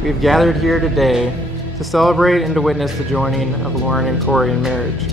We have gathered here today to celebrate and to witness the joining of Lauren and Corey in marriage.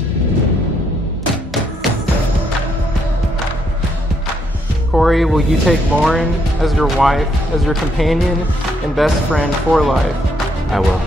Corey, will you take Lauren as your wife, as your companion and best friend for life? I will.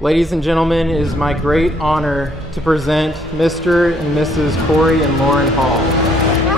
Ladies and gentlemen, it is my great honor to present Mr. and Mrs. Corey and Lauren Hall.